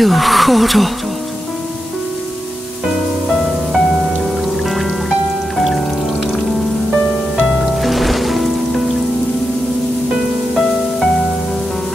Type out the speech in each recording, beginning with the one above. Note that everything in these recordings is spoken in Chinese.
就好了。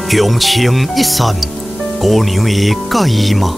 雄情一闪，姑娘会介意吗？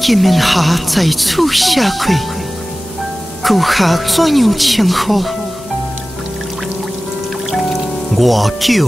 金面下在此下跪，顾下怎样称呼？我叫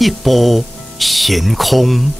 一波悬空。